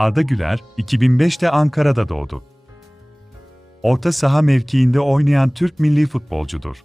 Arda Güler, 2005'te Ankara'da doğdu. Orta saha mevkiinde oynayan Türk milli futbolcudur.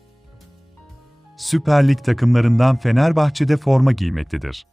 Süper Lig takımlarından Fenerbahçe'de forma giymektedir.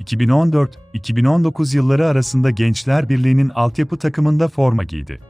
2014-2019 yılları arasında Gençler Birliği'nin altyapı takımında forma giydi.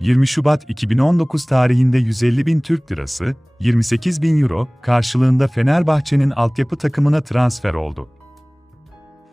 20 Şubat 2019 tarihinde 150 bin Türk Lirası, 28 bin Euro karşılığında Fenerbahçe'nin altyapı takımına transfer oldu.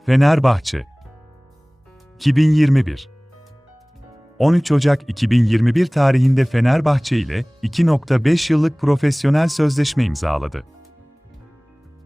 Fenerbahçe 2021 13 Ocak 2021 tarihinde Fenerbahçe ile 2.5 yıllık profesyonel sözleşme imzaladı.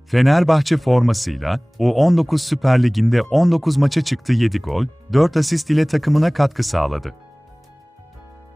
Fenerbahçe formasıyla U19 Süper Ligi'nde 19 maça çıktı 7 gol, 4 asist ile takımına katkı sağladı.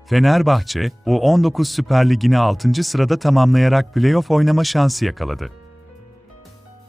Fenerbahçe, U19 Süper Ligi'ni 6. sırada tamamlayarak playoff oynama şansı yakaladı.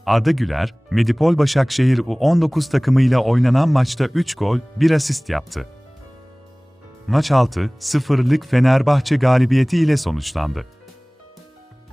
Arda Güler, Medipol Başakşehir U19 takımıyla oynanan maçta 3 gol, 1 asist yaptı. Maç 6-0'lık Fenerbahçe galibiyeti ile sonuçlandı.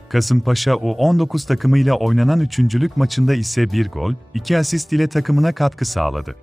Kasımpaşa U19 takımıyla oynanan üçüncülük maçında ise 1 gol, 2 asist ile takımına katkı sağladı.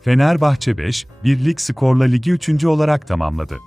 Fenerbahçe 5, birlik skorla ligi 3. olarak tamamladı.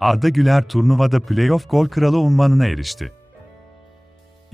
Arda Güler turnuvada playoff gol kralı unvanına erişti.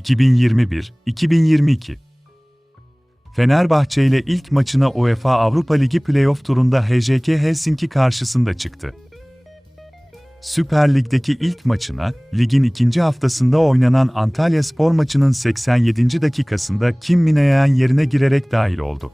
2021-2022 Fenerbahçe ile ilk maçına UEFA Avrupa Ligi playoff turunda HJK Helsinki karşısında çıktı. Süper Lig'deki ilk maçına, ligin ikinci haftasında oynanan Antalya Spor maçının 87. dakikasında Kim Minayan yerine girerek dahil oldu.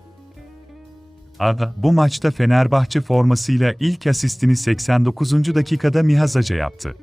Arda, bu maçta Fenerbahçe formasıyla ilk asistini 89. dakikada Mihazaca yaptı.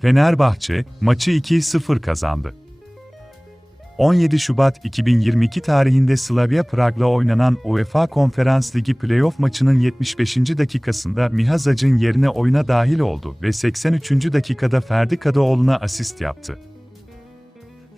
Fenerbahçe, maçı 2-0 kazandı. 17 Şubat 2022 tarihinde Slavia Prag'la oynanan UEFA Konferans Ligi playoff maçının 75. dakikasında Mihazac'ın yerine oyuna dahil oldu ve 83. dakikada Ferdi Kadıoğlu'na asist yaptı.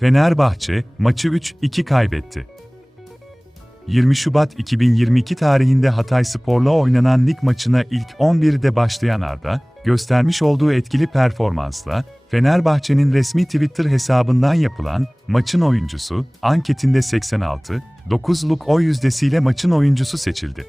Fenerbahçe, maçı 3-2 kaybetti. 20 Şubat 2022 tarihinde Hatay Spor'la oynanan lig maçına ilk 11'de başlayan Arda, göstermiş olduğu etkili performansla, Fenerbahçe'nin resmi Twitter hesabından yapılan maçın oyuncusu anketinde 86, 9'luk oy yüzdesiyle maçın oyuncusu seçildi.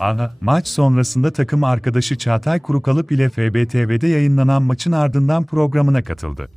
Aha, maç sonrasında takım arkadaşı Çağatay Kurukalıp ile FBTV'de yayınlanan maçın ardından programına katıldı.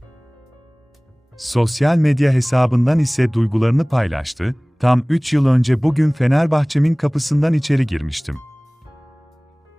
Sosyal medya hesabından ise duygularını paylaştı, tam 3 yıl önce bugün Fenerbahçe'min kapısından içeri girmiştim.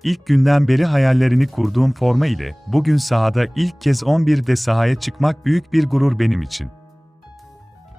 İlk günden beri hayallerini kurduğum forma ile bugün sahada ilk kez 11'de sahaya çıkmak büyük bir gurur benim için.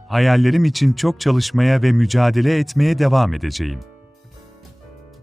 Hayallerim için çok çalışmaya ve mücadele etmeye devam edeceğim.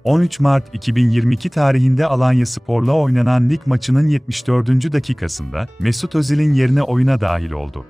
13 Mart 2022 tarihinde Alanya Spor'la oynanan lig maçının 74. dakikasında Mesut Özil'in yerine oyuna dahil oldu.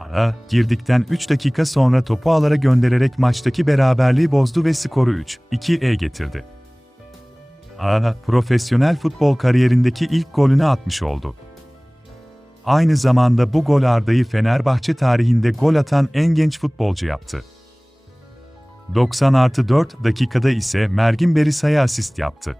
Ara, girdikten 3 dakika sonra topu alara göndererek maçtaki beraberliği bozdu ve skoru 3-2'e getirdi. Ara, profesyonel futbol kariyerindeki ilk golünü atmış oldu. Aynı zamanda bu gol Arda'yı Fenerbahçe tarihinde gol atan en genç futbolcu yaptı. 90 artı 4 dakikada ise Mergin Berisay'a asist yaptı.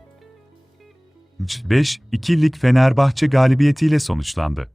5-2 lig Fenerbahçe galibiyetiyle sonuçlandı.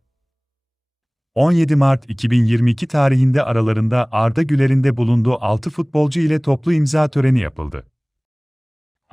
17 Mart 2022 tarihinde aralarında Arda Güler'in de bulunduğu 6 futbolcu ile toplu imza töreni yapıldı.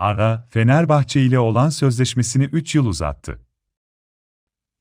Arda, Fenerbahçe ile olan sözleşmesini 3 yıl uzattı.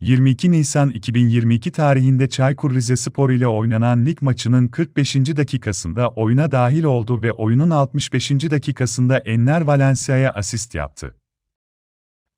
22 Nisan 2022 tarihinde Çaykur Rizespor ile oynanan lig maçının 45. dakikasında oyuna dahil oldu ve oyunun 65. dakikasında Enner Valencia'ya asist yaptı.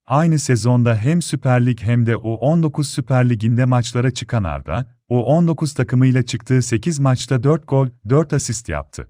Aynı sezonda hem Süper Lig hem de U19 Süper Lig'inde maçlara çıkan Arda, U19 takımıyla çıktığı 8 maçta 4 gol, 4 asist yaptı.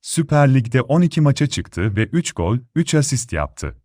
Süper Lig'de 12 maça çıktı ve 3 gol, 3 asist yaptı.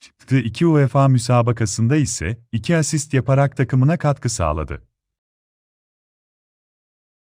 Çıktığı 2 UEFA müsabakasında ise 2 asist yaparak takımına katkı sağladı.